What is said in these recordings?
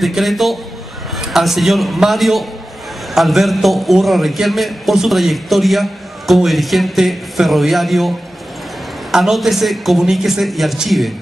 decreto al señor Mario Alberto Urra Riquelme por su trayectoria como dirigente ferroviario. Anótese, comuníquese y archive.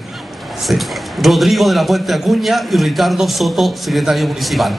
Rodrigo de la Puente Acuña y Ricardo Soto, secretario municipal.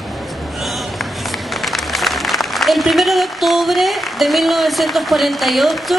El 1 de octubre de 1948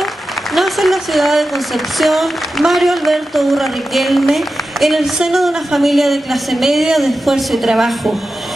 nace en la ciudad de Concepción Mario Alberto Urra Riquelme en el seno de una familia de clase media de esfuerzo y trabajo.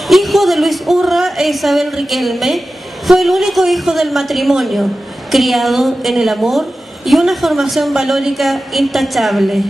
Hijo de Luis Urra e Isabel Riquelme, fue el único hijo del matrimonio, criado en el amor y una formación valórica intachable.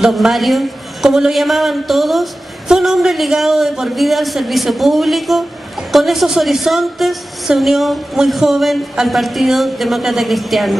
Don Mario, como lo llamaban todos, fue un hombre ligado de por vida al servicio público. Con esos horizontes se unió muy joven al Partido Demócrata Cristiano.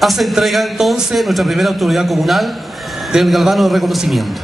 Hace entrega entonces nuestra primera autoridad comunal del galvano de reconocimiento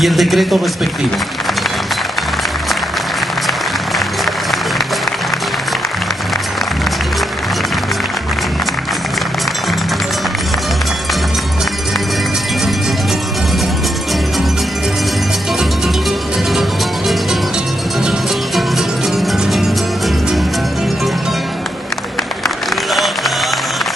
y el decreto respectivo.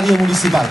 Municipal.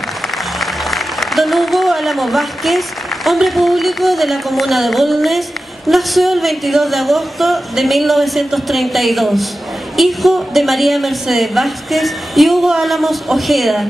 Don Hugo Álamos Vázquez, hombre público de la comuna de Bulnes, nació el 22 de agosto de 1932, hijo de María Mercedes Vázquez y Hugo Álamos Ojeda.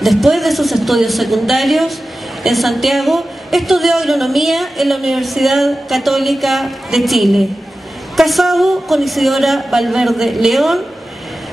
Después de sus estudios secundarios en Santiago, estudió agronomía en la Universidad Católica de Chile. Casado con Isidora Valverde León,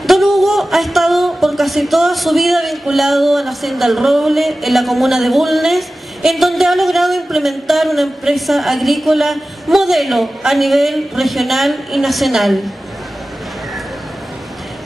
Don Hugo ha estado por casi toda su vida vinculado a la Hacienda del Roble, en la comuna de Bulnes, en donde ha logrado implementar una empresa agrícola modelo a nivel regional y nacional.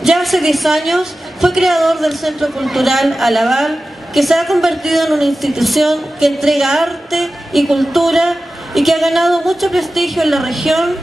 Ya hace 10 años fue creador del Centro Cultural Alaval, que se ha convertido en una institución que entrega arte y cultura y que ha ganado mucho prestigio en la región,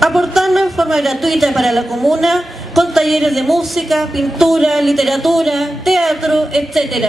aportando en forma gratuita para la comuna con talleres de música, pintura, literatura, teatro, etc.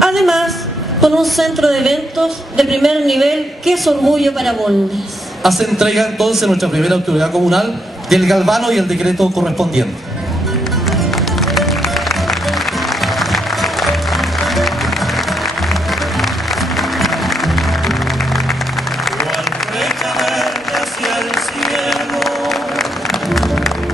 Además, con un centro de eventos de primer nivel que es orgullo para Bolnes. Hace entrega entonces nuestra primera autoridad comunal del galvano y el decreto correspondiente.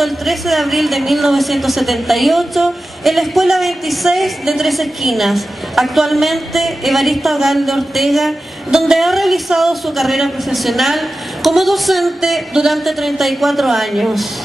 El 13 de abril de 1978 en la Escuela 26 de Tres Esquinas, actualmente Evarista Galde Ortega, donde ha realizado su carrera profesional como docente durante 34 años.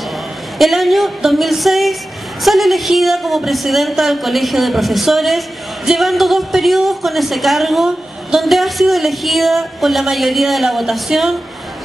El año 2006 sale elegida como presidenta del Colegio de Profesores, llevando dos periodos con ese cargo donde ha sido elegida por la mayoría de la votación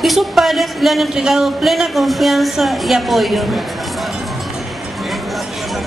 y sus pares le han entregado plena confianza y apoyo.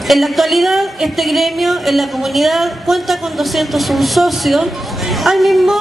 En la actualidad, este gremio en la comunidad cuenta con 201 socios. Al mismo,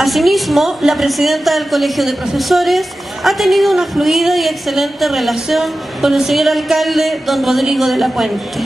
asimismo, la presidenta del Colegio de Profesores ha tenido una fluida y excelente relación con el señor alcalde, don Rodrigo de la Puente.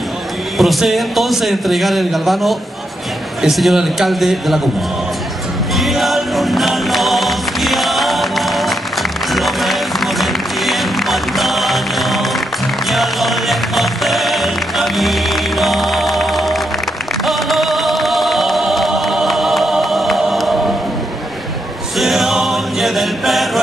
Procede entonces a entregar el galvano el señor alcalde de la comuna.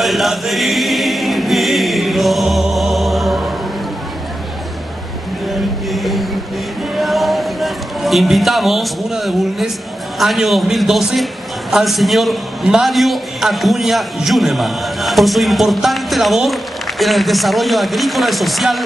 El ladrido. Invitamos, una de Bulnes, año 2012, al señor Mario Acuña Yuneman por su importante labor en el desarrollo agrícola y social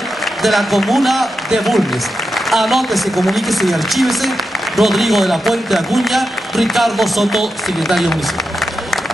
de la comuna de Bulnes. Anótese, comuníquese y archívese. Rodrigo de la Puente Acuña, Ricardo Soto, secretario municipal.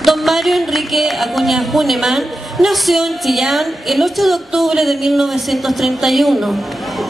Don Mario Enrique Acuña Juneman nació en Chillán el 8 de octubre de 1931.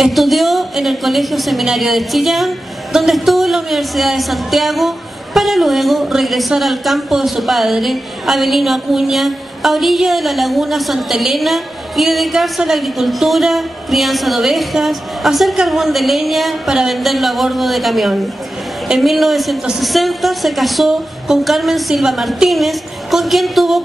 Estudió en el Colegio Seminario de Chillán, donde estuvo en la Universidad de Santiago, para luego regresar al campo de su padre, Avelino Acuña, a orilla de la laguna Santa Elena, y dedicarse a la agricultura, crianza de ovejas, hacer carbón de leña para venderlo a bordo de camión. En 1960 se casó con Carmen Silva Martínez, con quien tuvo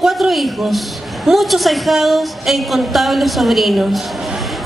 cuatro hijos, muchos ahijados e incontables sobrinos.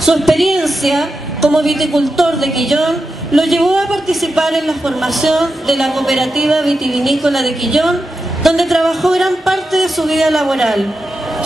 Su experiencia como viticultor de Quillón lo llevó a participar en la formación de la cooperativa vitivinícola de Quillón, donde trabajó gran parte de su vida laboral.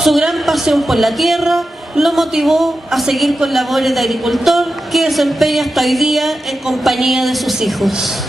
Su gran pasión por la tierra lo motivó a seguir con labores de agricultor que desempeña hasta hoy día en compañía de sus hijos.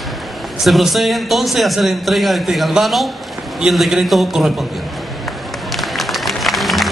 Se procede entonces a hacer entrega de este galvano y el decreto correspondiente.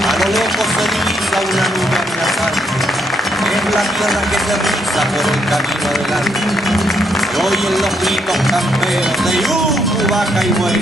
A lo lejos se divisa una nube amenazante. Es la tierra que se riza por el camino adelante. Se oyen los gritos camperos de yuju, vaca y buey.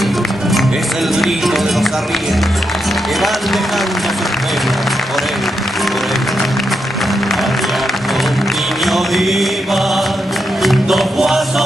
Es el grito de los arrieros que van dejando sus penas por él, por él. Arriando un niño dos guasos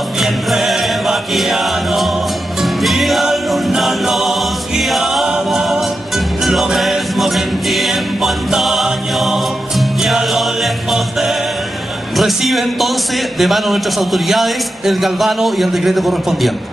Recibe entonces de mano de nuestras autoridades el galvano y el decreto correspondiente.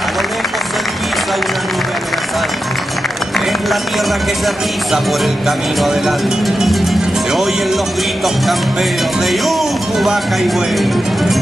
A lo lejos se divisa una nube amenazante. Es la tierra que se riza por el camino adelante. Se oyen los gritos camperos de yuju, vaca y buey.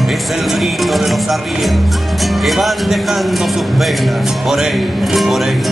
Es el grito de los arrieros que van dejando sus penas por él, por él.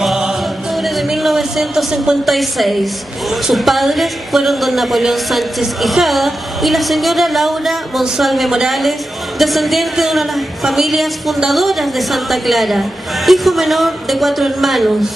Octubre de 1956. Sus padres fueron don Napoleón Sánchez Quijada y la señora Laura Monsalve Morales, descendiente de una de las familias fundadoras de Santa Clara, hijo menor de cuatro hermanos.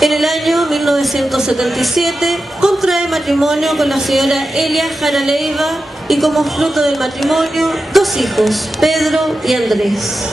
En el año 1977 contrae matrimonio con la señora Elia Jara Leiva y como fruto del matrimonio dos hijos, Pedro y Andrés.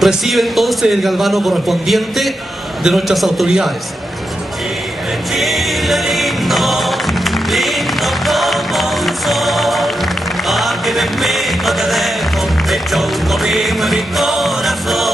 Recibe entonces el galvano correspondiente de nuestras autoridades. Chile lindo, lindo como un sol. Aquí me invito, te dejo, hecho un domingo en mi corazón.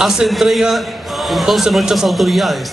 Hace entrega entonces nuestras autoridades.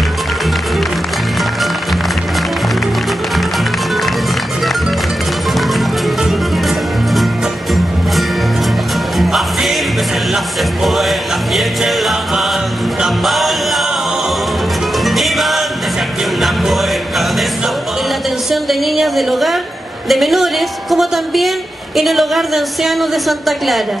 Del hogar, de menores, como también en el hogar de ancianos de Santa Clara.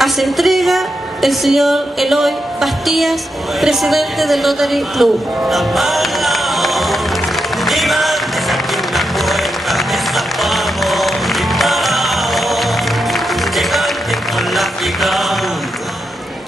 Hace entrega el señor Eloy Bastías, presidente del Rotary Club.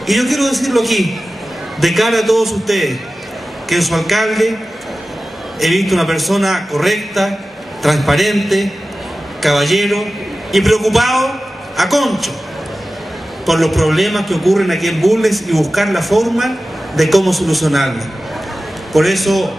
Y yo quiero decirlo aquí, de cara a todos ustedes, que su alcalde he visto una persona correcta, transparente, caballero y preocupado a concho por los problemas que ocurren aquí en Bulnes y buscar la forma de cómo solucionarlos. Por eso,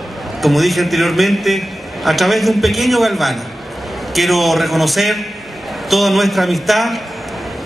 como dije anteriormente, a través de un pequeño galvano, quiero reconocer toda nuestra amistad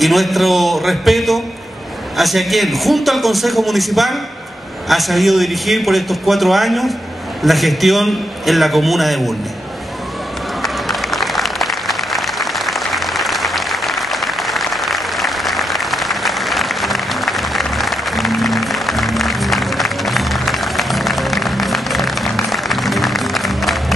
y nuestro respeto hacia quien, junto al Consejo Municipal, ha sabido dirigir por estos cuatro años la gestión en la comuna de Bulnes.